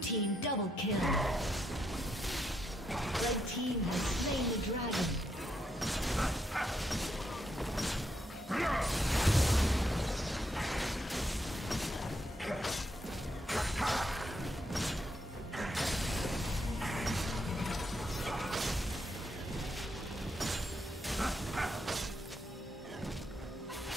Team double kill. Red team has slain the dragon.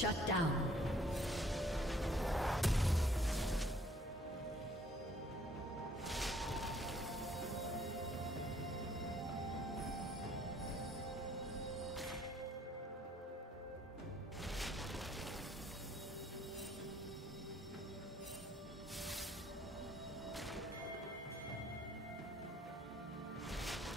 Shut down.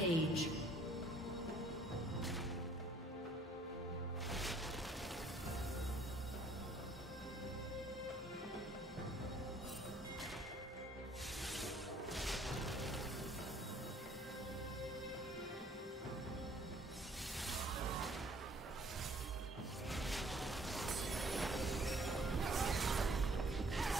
Rampage.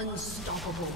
Unstoppable.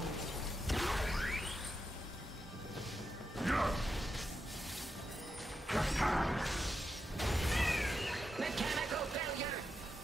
Mechanical failure.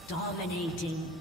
Dominating.